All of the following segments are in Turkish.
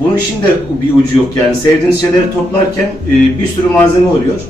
Bunun işin de bir ucu yok yani. Sevdiğiniz şeyleri toplarken e, bir sürü malzeme oluyor.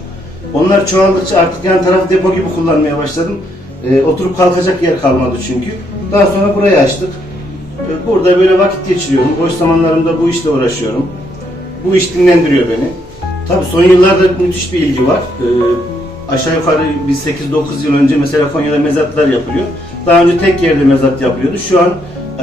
Onlar çoğaldıkça artık yan taraf depo gibi kullanmaya başladım. E, oturup kalkacak yer kalmadı çünkü. Daha sonra burayı açtık. E, burada böyle vakit geçiriyorum. Boş zamanlarımda bu işle uğraşıyorum. Bu iş dinlendiriyor beni. Tabii son yıllarda müthiş bir ilgi var. Aşağı yukarı bir 8-9 yıl önce mesela Konya'da mezatlar yapılıyor. Daha önce tek yerde mezat yapılıyordu. Şu an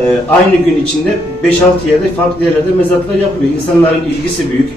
e, aynı gün içinde 5-6 yerde farklı yerlerde mezatlar yapılıyor. İnsanların ilgisi büyük.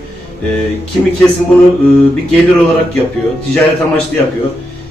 E, kimi kesim bunu e, bir gelir olarak yapıyor, ticaret amaçlı yapıyor.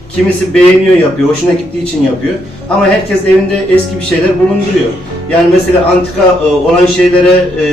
Kimisi beğeniyor yapıyor, hoşuna gittiği için yapıyor. Ama herkes evinde eski bir şeyler bulunduruyor. Yani mesela antika e, olan şeylere e,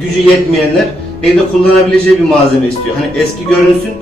gücü yetmeyenler evde kullanabileceği bir malzeme istiyor. Hani eski görünsün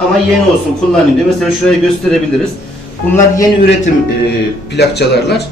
ama yeni olsun kullanayım diye. Mesela şurayı gösterebiliriz. Bunlar yeni üretim e, plakçalarlar.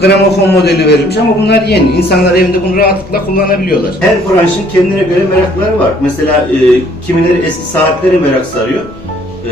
Gramofon modeli verilmiş ama bunlar yeni. İnsanlar evinde bunu rahatlıkla kullanabiliyorlar. Her branşın kendine göre merakları var. Mesela e, kimileri eski saatlere merak sarıyor. E,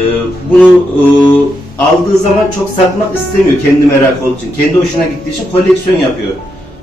bunu e, aldığı zaman çok satmak istemiyor kendi merak olduğu için. Kendi hoşuna gittiği için koleksiyon yapıyor.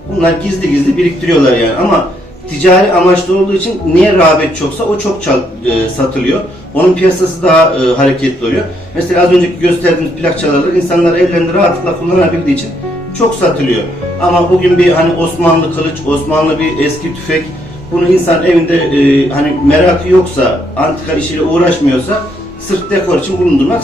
Bunlar gizli gizli biriktiriyorlar yani ama ticari amaçlı olduğu için niye rağbet çoksa o çok çal- e, satılıyor. Onun piyasası daha e, hareketli oluyor. Mesela az önceki gösterdiğimiz plakçalarla insanlar evlerinde rahatlıkla kullanabildiği için çok satılıyor. Ama bugün bir hani Osmanlı kılıç, Osmanlı bir eski tüfek bunu insan evinde e, hani merakı yoksa, antika işiyle uğraşmıyorsa sırf dekor için bulundurmak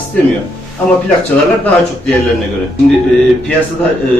istemiyor. Ama plakçalarlar daha çok diğerlerine göre. Şimdi e, piyasada e,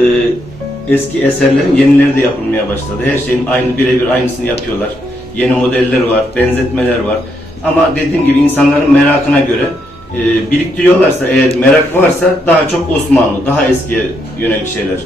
eski eserlerin yenileri de yapılmaya başladı. Her şeyin aynı birebir aynısını yapıyorlar. Yeni modeller var, benzetmeler var. Ama dediğim gibi insanların merakına göre e, biriktiriyorlarsa eğer merak varsa daha çok Osmanlı, daha eskiye yönelik şeyler.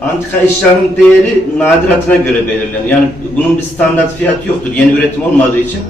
Antika eşyanın değeri nadiratına göre belirlenir. Yani bunun bir standart fiyatı yoktur. Yeni üretim olmadığı için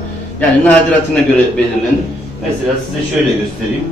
yani nadiratına göre belirlenir. Mesela size şöyle göstereyim.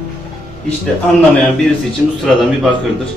İşte anlamayan birisi için bu sıradan bir bakırdır.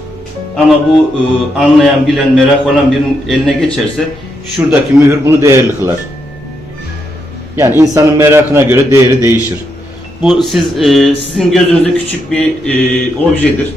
Ama bu e, anlayan, bilen, merak olan birinin eline geçerse şuradaki mühür bunu değerli kılar. Yani insanın merakına göre değeri değişir. Bu siz e, sizin gözünüzde küçük bir e, objedir.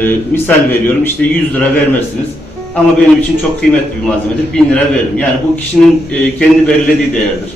E, misal veriyorum işte 100 lira vermezsiniz. Ama benim için çok kıymetli bir malzemedir. 1000 lira veririm. Yani bu kişinin e, kendi belirlediği değerdir.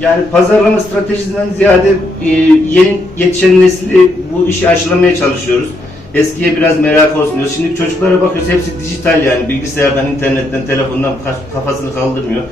Yani pazarlama stratejisinden ziyade e, yeni yetişen nesli bu işi aşılamaya çalışıyoruz. Eskiye biraz merak olsun diyoruz. Şimdi çocuklara bakıyoruz hepsi dijital yani bilgisayardan, internetten, telefondan ka- kafasını kaldırmıyor.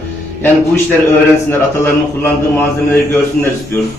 Yani bu işleri öğrensinler, atalarının kullandığı malzemeleri görsünler istiyoruz.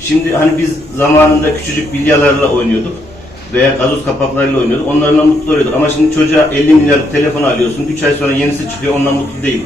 Şimdi hani biz zamanında küçücük bilyalarla oynuyorduk veya gazoz kapaklarıyla oynuyorduk. Onlarla mutlu oluyorduk. Ama şimdi çocuğa 50 milyar telefon alıyorsun. 3 ay sonra yenisi çıkıyor. Ondan mutlu değil.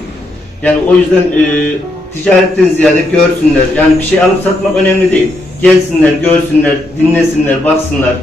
Yani o yüzden e, ticaretten ziyade görsünler. Yani bir şey alıp satmak önemli değil. Gelsinler, görsünler, dinlesinler, baksınlar.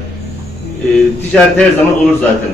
E, ticaret her zaman olur zaten.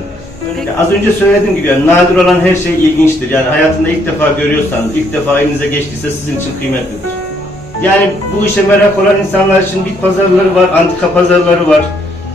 Ya az önce söylediğim gibi yani nadir olan her şey ilginçtir. Yani hayatında ilk defa görüyorsanız, ilk defa elinize geçtiyse sizin için kıymetlidir. Yani bu işe merak olan insanlar için bit pazarları var, antika pazarları var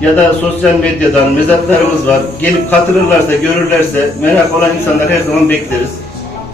ya da sosyal medyadan mezatlarımız var. Gelip katılırlarsa, görürlerse merak olan insanlar her zaman bekleriz.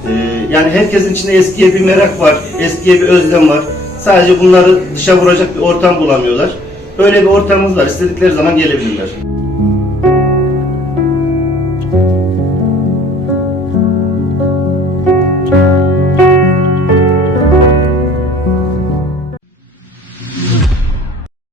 Ee, yani herkesin içinde eskiye bir merak var, eskiye bir özlem var. Sadece bunları dışa vuracak bir ortam bulamıyorlar. Böyle bir ortamımız var. İstedikleri zaman gelebilirler.